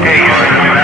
Ok.